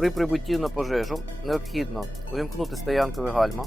При прибутті на пожежу необхідно увімкнути стоянкове гальма.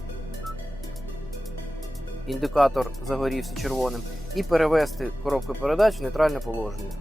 Індикатор загорівся червоним, і перевести коробку передач в нейтральне положення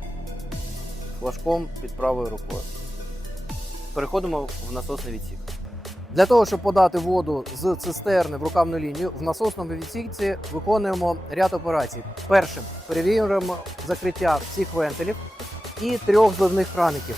флажком під правою рукою. Переходимо в насосний відсік. Для того, щоб подати воду з цистерни в рукавну лінію, в насосному відсікці виконуємо ряд операцій. Першим перевірюємо закриття всіх вентилів і трьох зливних краників.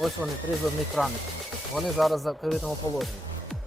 Ось вони, три зливних краники. Вони зараз в закритому положенні.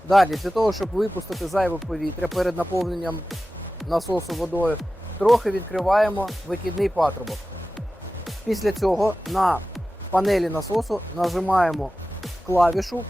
Далі, для того, щоб випустити зайве повітря перед наповненням насосу водою, трохи відкриваємо викидний патрубок. Після цього на панелі насосу нажимаємо клавішу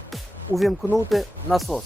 Увімкнути насос.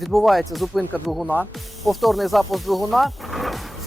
Відбувається зупинка двигуна, повторний запуск двигуна,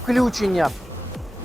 включення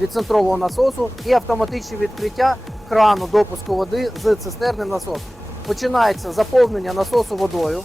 відцентрового насосу і автоматичне відкриття крану допуску води з цистерни в насос. Починається заповнення насосу водою.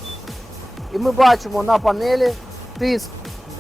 І ми бачимо на панелі тиск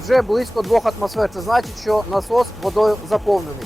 вже близько 2 атмосфер. Це значить, що насос водою заповнений.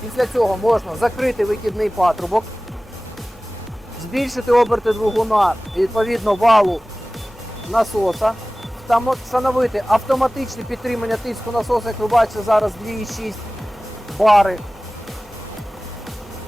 Після цього можна закрити викидний патрубок, збільшити оберти двигуна і відповідно валу насоса, встановити автоматичне підтримання тиску насоса, як ви бачите, зараз 2,6 бари.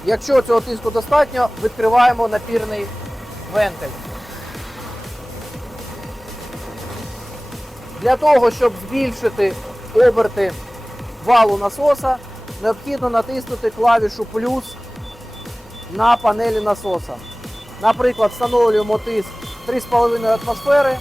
Якщо цього тиску достатньо, відкриваємо напірний вентиль. Для того, щоб збільшити оберти валу насоса, необхідно натиснути клавішу плюс на панелі насоса. Наприклад, встановлюємо тиск 3,5 атмосфери.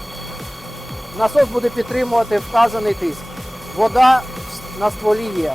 Насос буде підтримувати вказаний тиск. Вода на стволі є.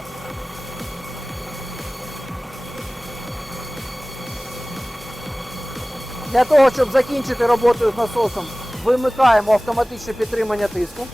Для того, щоб закінчити роботу з насосом, вимикаємо автоматичне підтримання тиску.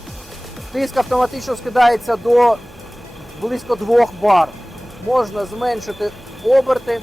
Тиск автоматично скидається до близько 2 бар. Можна зменшити оберти.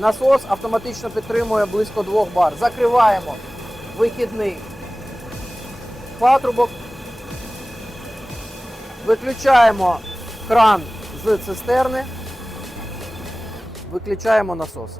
Насос автоматично підтримує близько 2 бар. Закриваємо викидний патрубок. Виключаємо кран з цистерни. Виключаємо насос.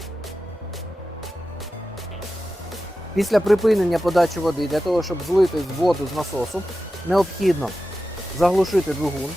Після припинення подачі води для того, щоб злити воду з насосу, необхідно заглушити двигун,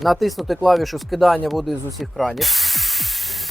натиснути клавішу скидання води з усіх кранів.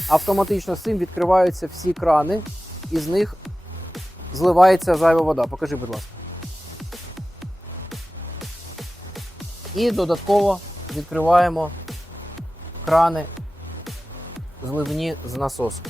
Автоматично з цим відкриваються всі крани, і з них зливається зайва вода. Покажи, будь ласка. І додатково відкриваємо крани зливні з насосу.